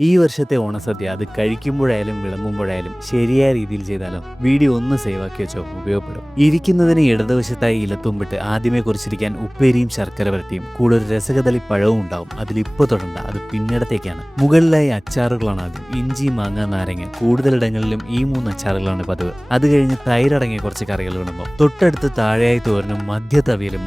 ഈ വർഷത്തെ ഓണസദ്യ അത് കഴിക്കുമ്പോഴായാലും വിളങ്ങുമ്പോഴായാലും ശരിയായ രീതിയിൽ ചെയ്താലോ? വീഡിയോ ഒന്ന് സേവ് ആക്കി വെച്ചോ ഉപയോഗപ്പെടും. ഇരിക്കുന്നതിന് ഇടതുവശത്തായി ഇലത്തുമ്പിട്ട് ആദ്യമേ കുറിച്ചിരിക്കാൻ ഉപ്പേരിയും ശർക്കര വരട്ടിയും. കൂടെ ഒരു രസകദളി പഴവും ഉണ്ടാവും. അതിൽ ഇപ്പോൾ തൊടണ്ട അത് പിന്നിടത്തേക്കാണ്. മുകളിലായി അച്ചാറുകളാണ് ആദ്യം. ഇഞ്ചി മാങ്ങ നാരങ്ങ. കൂടുതലിടങ്ങളിലും ഈ മൂന്ന് അച്ചാറുകളാണ് പതിവ്. അത് കഴിഞ്ഞ് തൈരടങ്ങിയ കുറച്ച് കറികൾ വിടുമ്പോൾ തൊട്ടടുത്ത് താഴെയായി തോരനും മധ്യതവിയലും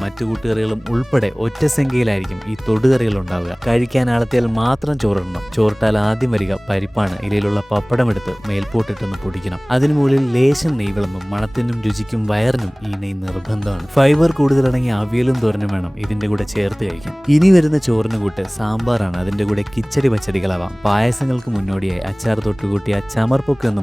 മറ്റു കൂട്ടുകറികളും ഉൾപ്പെടെ ഒറ്റ സംഖ്യയിലായിരിക്കും ഈ തൊടുകറികൾ ഉണ്ടാവുക. കഴിക്കാൻ ആളത്തിയാൽ മാത്രം ചോറിടണം. ചോറിട്ടാൽ ആദ്യം വരിക പരിപ്പാണ്. ഇലയിലുള്ള പപ്പടം എടുത്ത് മേൽപോട്ടിട്ടൊന്ന് പൊടിക്കണം. അതിനു മുകളിൽ ലേശം നെയ് വിളമ്പും മണത്തിനും രുചിക്കും വയറിനും ഈ നെയ് നിർബന്ധമാണ്. ഫൈബർ കൂടുതലടങ്ങിയ അവിയലും തോരനും വേണം. ഇതിന്റെ കൂടെ ചേർത്ത് കഴിക്കാൻ ഇനി വരുന്ന ചോറിന് കൂട്ട് സാമ്പാറാണ്. അതിന്റെ കൂടെ കിച്ചടി പച്ചടികളാവാം. പായസങ്ങൾക്ക് മുന്നോടിയായി അച്ചാർ തൊട്ടുകൂട്ടി ആ ചമർപ്പൊക്കെ ഒന്ന്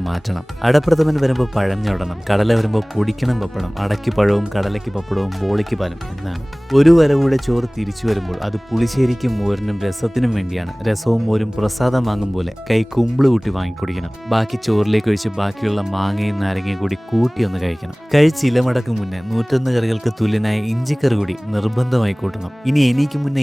മാറ്റണം. അടപ്രഥമൻ വരുമ്പോൾ പഴഞ്ഞൊടണം കടല വരുമ്പോൾ പൊടിക്കണം പപ്പടം. അടയ്ക്ക് പഴവും കടലയ്ക്ക് പപ്പടവും ബോളിക്ക് പാലും എന്നാണ്. ഒരു വര കൂടെ ചോറ് തിരിച്ചു വരുമ്പോൾ അത് പുളിശ്ശേരിക്കും മോരിനും രസത്തിനും വേണ്ടിയാണ്. രസവും മോരും പ്രസാദം വാങ്ങും പോലെ കൈ കുമ്പിൾ കൂട്ടി വാങ്ങിക്കുടിക്കണം ബാക്കി ചോറിലേക്ക് ഒഴിച്ച് ബാക്കിയുള്ള മാങ്ങയും നാരങ്ങയും കൂടി കൂട്ടി ഒന്ന് കഴിക്കണം. കഴിച്ച് ഇലമടക്ക് മുന്നേ നൂറ്റൊന്ന് കറികൾക്ക് തുല്യനായ ഇഞ്ചിക്കറി കൂടി നിർബന്ധമായി കൂട്ടണം. ഇനി എനിക്ക് മുന്നേ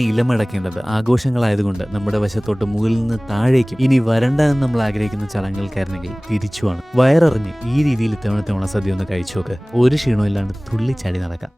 ഇലമടക്കേണ്ടത് ആഘോഷങ്ങളായതുകൊണ്ട് നമ്മുടെ വശത്തോട്ട് മുകളിൽ നിന്ന് താഴേക്കും. ഇനി വരണ്ട എന്ന് നമ്മൾ ആഗ്രഹിക്കുന്ന ചടങ്ങുകൾക്കായിരുന്നെങ്കിൽ തിരിച്ചുമാണ് വയറിഞ്ഞ് ഈ രീതിയിൽ ഇത്തവണത്തെ സദ്യ ഒന്ന് കഴിച്ചു നോക്ക്. ഒരു ക്ഷീണവും ഇല്ലാണ്ട് തുള്ളിച്ചാടി നടക്കാം.